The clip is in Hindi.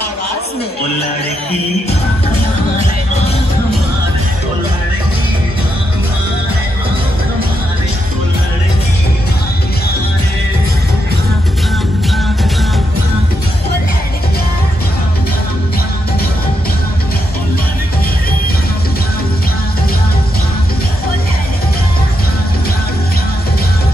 महाराज ने